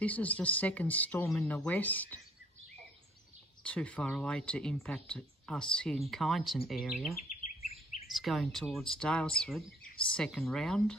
This is the second storm in the west. Too far away to impact us here in Kyneton area. It's going towards Daylesford, second round.